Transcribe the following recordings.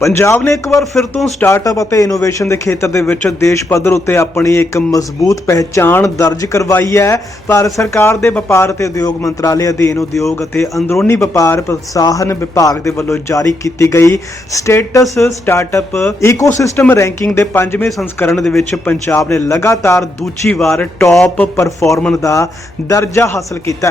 ਪੰਜਾਬ ਨੇ ਇੱਕ ਵਾਰ ਫਿਰ ਤੋਂ ਸਟਾਰਟਅਪ ਅਤੇ ਇਨੋਵੇਸ਼ਨ ਦੇ ਖੇਤਰ ਦੇ ਵਿੱਚ ਦੇਸ਼ ਪੱਧਰ ਉੱਤੇ ਆਪਣੀ ਇੱਕ ਮਜ਼ਬੂਤ ਪਹਿਚਾਣ ਦਰਜ ਕਰਵਾਈ ਹੈ। ਭਾਰਤ ਸਰਕਾਰ ਦੇ ਵਪਾਰ ਅਤੇ ਉਦਯੋਗ ਮੰਤਰਾਲੇ ਅਧੀਨ ਉਦਯੋਗ ਅਤੇ ਅੰਦਰੂਨੀ ਵਪਾਰ ਪ੍ਰੋਤਸਾਹਨ ਵਿਭਾਗ ਦੇ ਵੱਲੋਂ ਜਾਰੀ ਕੀਤੀ ਗਈ ਸਟੇਟਸ ਸਟਾਰਟਅਪ ਇਕੋਸਿਸਟਮ ਰੈਂਕਿੰਗ ਦੇ ਪੰਜਵੇਂ ਸੰਸਕਰਣ ਦੇ ਵਿੱਚ ਪੰਜਾਬ ਨੇ ਲਗਾਤਾਰ ਦੂਜੀ ਵਾਰ ਟੌਪ ਪਰਫਾਰਮਰ ਦਾ ਦਰਜਾ ਹਾਸਲ ਕੀਤਾ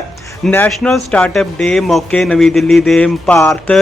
ਹੈ। ਨੈਸ਼ਨਲ ਸਟਾਰਟਅਪ ਡੇ ਮੌਕੇ ਨਵੀਂ ਦਿੱਲੀ ਦੇ ਭਾਰਤ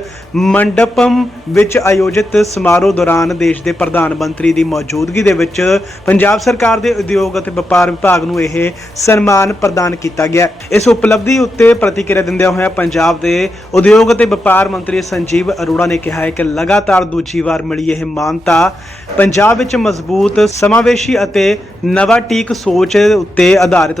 ਮੰਡਪਮ ਵਿੱਚ ਆਯੋਜਿਤ ਸਮਾਰੋਹ ਦੌਰਾਨ ਦੇਸ਼ ਦੇ ਪ੍ਰਧਾਨ ਮੰਤਰੀ ਦੀ ਮੌਜੂਦਗੀ ਦੇ ਵਿੱਚ ਪੰਜਾਬ ਸਰਕਾਰ ਦੇ ਉਦਯੋਗ ਅਤੇ ਵਪਾਰ ਵਿਭਾਗ ਨੂੰ ਇਹ ਸਨਮਾਨ ਪ੍ਰਦਾਨ ਕੀਤਾ ਗਿਆ। ਇਸ ਉਪਲਬਧੀ ਉੱਤੇ ਪ੍ਰਤੀਕਿਰਿਆ ਦਿੰਦਿਆਂ ਹੋਇਆਂ ਪੰਜਾਬ ਦੇ ਉਦਯੋਗ ਅਤੇ ਵਪਾਰ ਮੰਤਰੀ ਸੰਜੀਵ ਅਰੋੜਾ ਨੇ ਕਿਹਾ ਹੈ ਕਿ ਲਗਾਤਾਰ ਦੂਜੀ ਵਾਰ ਮਿਲੀ ਇਹ ਮਾਨਤਾ ਪੰਜਾਬ ਵਿੱਚ ਮਜ਼ਬੂਤ, ਸਮਾਵੇਸ਼ੀ ਅਤੇ ਨਵਾਟੀਕ ਸੋਚ ਉੱਤੇ ਆਧਾਰਿਤ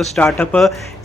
ਸਟਾਰਟਅਪ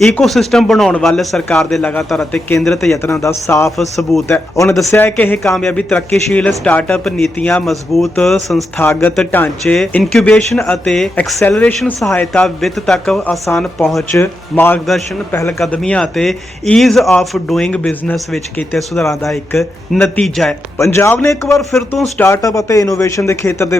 ਈਕੋਸਿਸਟਮ ਬਣਾਉਣ ਵੱਲ ਸਰਕਾਰ ਦੇ ਲਗਾਤਾਰ ਅਤੇ ਕੇਂਦਰਿਤ ਯਤਨਾਂ ਦਾ ਸਾਫ਼ ਸਬੂਤ ਹੈ। ਉਹਨਾਂ ਦੱਸਿਆ ਕਿ ਇਹ ਕਾਮਯਾਬੀ ਤਰੱਕੀਸ਼ੀਲ ਸਟਾਰਟਅਪ ਨੀਤੀਆਂ ਮਜ਼ਬੂਤ, ਸੰਸਥਾਗਤ ਢਾਂਚੇ ਇਨਕਿਊਬੇਸ਼ਨ ਅਤੇ ਐਕਸੈਲਰੇਸ਼ਨ ਸਹਾਇਤਾ ਵਿੱਤ ਤੱਕ ਆਸਾਨ ਪਹੁੰਚ, ਮਾਰਗਦਰਸ਼ਨ ਪਹਿਲਕਦਮੀਆਂ ਅਤੇ ਈਜ਼ ਆਫ ਡੂਇੰਗ ਬਿਜ਼ਨਸ ਵਿੱਚ ਕੀਤੇ ਸੁਧਾਰਾਂ ਦਾ ਇੱਕ ਨਤੀਜਾ ਹੈ। ਪੰਜਾਬ ਨੇ ਇੱਕ ਵਾਰ ਫਿਰ ਤੋਂ ਸਟਾਰਟਅਪ ਅਤੇ ਇਨੋਵੇਸ਼ਨ ਦੇ ਖੇਤਰ ਦੇ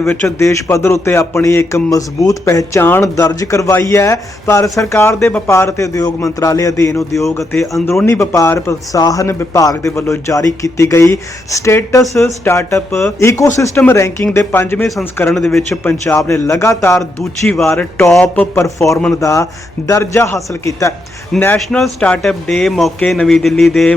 ਵਿੱਚ ਦੇਸ਼ ਪੱਧਰ ਉੱਤੇ ਆਪਣੀ ਇੱਕ ਮਜ਼ਬੂਤ ਪਹਿਚਾਣ ਦਰਜ ਕਰਵਾਈ ਹੈ। ਭਾਰਤ ਸਰਕਾਰ ਦੇ ਵਪਾਰ ਅਤੇ ਉਦਯੋਗ ਮੰਤਰਾਲੇ ਅਧੀਨ ਉਦਯੋਗ ਅਤੇ ਅੰਦਰੂਨੀ ਵਪਾਰ ਪ੍ਰੋਤਸਾਹਨ ਵਿਭਾਗ ਦੇ ਵੱਲੋਂ ਜਾਰੀ ਕੀਤੀ ਗਈ ਸਟੇਟਸ ਸਟਾਰਟਅਪ ਇਕੋਸਿਸਟਮ ਰੈਂਕਿੰਗ ਦੇ ਪੰਜਵੇਂ ਸੰਸਕਰਣ ਦੇ ਵਿੱਚ ਪੰਜਾਬ ਨੇ ਲਗਾਤਾਰ ਦੂਜੀ ਵਾਰ ਟੌਪ ਪਰਫਾਰਮਰ ਦਾ ਦਰਜਾ ਹਾਸਲ ਕੀਤਾ ਨੈਸ਼ਨਲ ਸਟਾਰਟਅਪ ਡੇ ਮੌਕੇ ਨਵੀਂ ਦਿੱਲੀ ਦੇ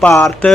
ਭਾਰਤ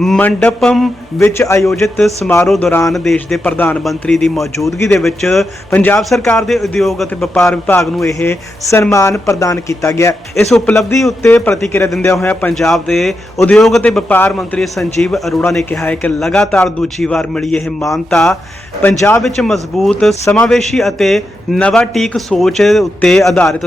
ਮੰਡਪਮ ਵਿੱਚ ਆਯੋਜਿਤ ਸਮਾਰੋਹ ਦੌਰਾਨ ਦੇਸ਼ ਦੇ ਪ੍ਰਧਾਨ ਮੰਤਰੀ ਦੀ ਮੌਜੂਦਗੀ ਦੇ ਵਿੱਚ ਪੰਜਾਬ ਸਰਕਾਰ ਦੇ ਉਦਯੋਗ ਅਤੇ ਵਪਾਰ ਵਿਭਾਗ ਨੂੰ ਇਹ ਸਨਮਾਨ ਪ੍ਰਦਾਨ ਕੀਤਾ ਗਿਆ। ਇਸ ਉਪਲਬਧੀ ਉੱਤੇ ਪ੍ਰਤੀਕਿਰਿਆ ਦਿੰਦਿਆਂ ਹੋਇਆਂ ਪੰਜਾਬ ਦੇ ਉਦਯੋਗ ਅਤੇ ਵਪਾਰ ਮੰਤਰੀ ਸੰਜੀਵ ਅਰੋੜਾ ਨੇ ਕਿਹਾ ਹੈ ਕਿ ਲਗਾਤਾਰ ਦੂਜੀ ਵਾਰ ਮਿਲੀ ਇਹ ਮਾਨਤਾ ਪੰਜਾਬ ਵਿੱਚ ਮਜ਼ਬੂਤ, ਸਮਾਵੇਸ਼ੀ ਅਤੇ ਨਵਾਟੀਕ ਸੋਚ ਉੱਤੇ ਆਧਾਰਿਤ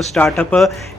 ਸਟਾਰਟਅਪ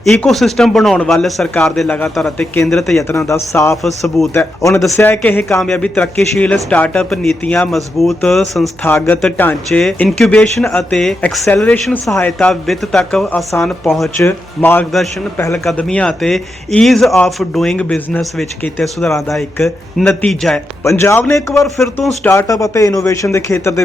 ਇਕੋਸਿਸਟਮ ਬਣਾਉਣ ਵੱਲ ਸਰਕਾਰ ਦੇ ਲਗਾਤਾਰ ਅਤੇ ਕੇਂਦਰਿਤ ਯਤਨਾਂ ਦਾ ਸਾਫ਼ ਸਬੂਤ ਹੈ। ਉਹਨਾਂ ਦੱਸਿਆ ਕਿ ਇਹ ਕਾਮਯਾਬੀ ਤਰੱਕੀਸ਼ੀਲ ਸਟਾਰਟਅਪ ਨੀਤੀਆਂ ਮਜ਼ਬੂਤ, ਸੰਸਥਾਗਤ ਢਾਂਚੇ ਇਨਕਿਊਬੇਸ਼ਨ ਅਤੇ ਐਕਸੈਲਰੇਸ਼ਨ ਸਹਾਇਤਾ ਵਿੱਤ ਤੱਕ ਆਸਾਨ ਪਹੁੰਚ, ਮਾਰਗਦਰਸ਼ਨ, ਪਹਿਲਕਦਮੀਆਂ ਅਤੇ ਈਜ਼ ਆਫ ਡੂਇੰਗ ਬਿਜ਼ਨਸ ਵਿੱਚ ਕੀਤੇ ਸੁਧਾਰਾਂ ਦਾ ਇੱਕ ਨਤੀਜਾ ਹੈ। ਪੰਜਾਬ ਨੇ ਇੱਕ ਵਾਰ ਫਿਰ ਤੋਂ ਸਟਾਰਟਅਪ ਅਤੇ ਇਨੋਵੇਸ਼ਨ ਦੇ ਖੇਤਰ ਦੇ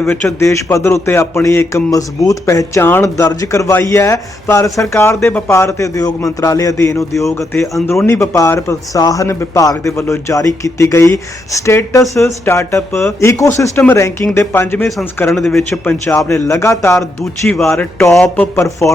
ਵਿੱਚ ਦੇਸ਼ ਪੱਧਰ ਉੱਤੇ ਆਪਣੀ ਇੱਕ ਮਜ਼ਬੂਤ ਪਹਿਚਾਣ ਦਰਜ ਕਰਵਾਈ ਹੈ। ਭਾਰਤ ਸਰਕਾਰ ਦੇ ਵਪਾਰ ਅਤੇ ਉਦਯੋਗ ਮੰਤਰਾਲੇ ਅਧੀਨ ਉਦਯੋਗ ਅਤੇ ਅੰਦਰੂਨੀ ਵਪਾਰ ਪ੍ਰੋਤਸਾਹਨ ਵਿਭਾਗ ਦੇ ਵੱਲੋਂ ਜਾਰੀ ਕੀਤੀ ਗਈ ਸਟੇਟਸ ਸਟਾਰਟਅਪ ਇਕੋਸਿਸਟਮ ਰੈਂਕਿੰਗ ਦੇ ਪੰਜਵੇਂ ਸੰਸਕਰਣ ਦੇ ਵਿੱਚ ਪੰਜਾਬ ਨੇ ਲਗਾਤਾਰ ਦੂਜੀ ਵਾਰ ਟੌਪ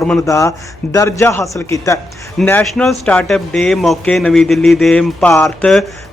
ਪਰਫਾਰਮਰ ਦਾ ਦਰਜਾ ਹਾਸਲ ਕੀਤਾ। ਨੈਸ਼ਨਲ ਸਟਾਰਟਅਪ ਡੇ ਮੌਕੇ ਨਵੀਂ ਦਿੱਲੀ ਦੇ ਭਾਰਤ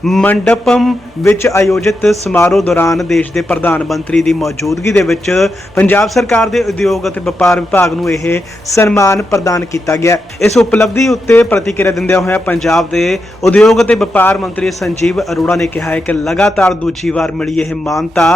ਮੰਡਪਮ ਵਿੱਚ ਆਯੋਜਿਤ ਸਮਾਰੋਹ ਦੌਰਾਨ ਦੇਸ਼ ਦੇ ਪ੍ਰਧਾਨ ਮੰਤਰੀ ਦੀ ਮੌਜੂਦਗੀ ਦੇ ਵਿੱਚ ਪੰਜਾਬ ਸਰਕਾਰ ਦੇ ਉਦਯੋਗ ਅਤੇ ਵਪਾਰ ਵਿਭਾਗ ਨੂੰ ਇਹ ਸਨਮਾਨ ਪ੍ਰਦਾਨ ਕੀਤਾ ਗਿਆ। ਇਸ ਉਪਲਬਧੀ ਉੱਤੇ ਪ੍ਰਤੀਕਿਰਿਆ ਦਿੰਦਿਆਂ ਹੋਇਆ ਪੰਜਾਬ ਦੇ ਉਦਯੋਗ ਅਤੇ ਵਪਾਰ ਮੰਤਰੀ ਸੰਜੀਵ ਅਰੋੜਾ ਨੇ ਕਿਹਾ ਹੈ ਕਿ ਲਗਾਤਾਰ ਦੂਜੀ ਵਾਰ ਮਿਲੀ ਇਹ ਮਾਨਤਾ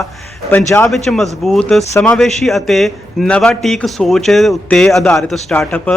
ਪੰਜਾਬ ਵਿੱਚ ਮਜ਼ਬੂਤ ਸਮਾਵੇਸ਼ੀ ਅਤੇ ਨਵਾਟੀਕ ਸੋਚ ਉੱਤੇ ਆਧਾਰਿਤ ਸਟਾਰਟਅਪ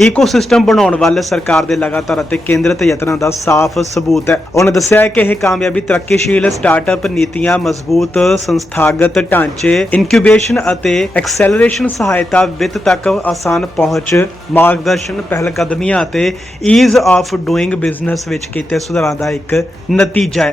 ਇਕੋਸਿਸਟਮ ਬਣਾਉਣ ਵੱਲ ਸਰਕਾਰ ਦੇ ਲਗਾਤਾਰ ਅਤੇ ਕੇਂਦਰਿਤ ਯਤਨਾਂ ਦਾ ਸਾਫ਼ ਸਬੂਤ ਹੈ। ਉਹਨਾਂ ਦੱਸਿਆ ਹੈ ਕਿ ਇਹ ਕਾਮਯਾਬੀ ਤਰੱਕੀਸ਼ੀਲ ਸਟਾਰਟਅਪ ਨੀਤੀਆਂ ਮਜ਼ਬੂਤ, ਸੰਸਥਾਗਤ ਢਾਂਚੇ ਇਨਕਿਊਬੇਸ਼ਨ ਅਤੇ ਐਕਸੈਲਰੇਸ਼ਨ ਸਹਾਇਤਾ ਵਿੱਤ ਤੱਕ ਆਸਾਨ ਪਹੁੰਚ, ਮਾਰਗਦਰਸ਼ਨ, ਪਹਿਲਕਦਮੀਆਂ ਅਤੇ ਈਜ਼ ਆਫ ਡੂਇੰਗ ਬਿਜ਼ਨਸ ਵਿੱਚ ਕੀਤੇ ਸੁਧਾਰਾਂ ਦਾ ਇੱਕ ਨਤੀਜਾ ਹੈ।